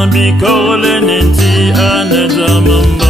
bă zang bi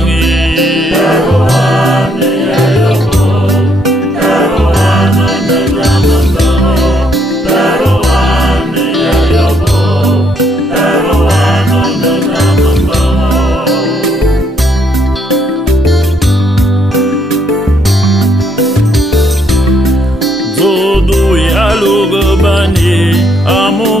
Zodu ya lugu bani amu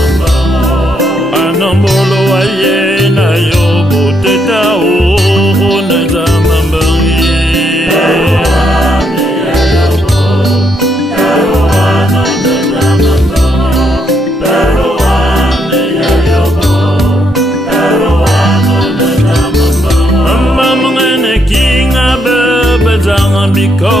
ficou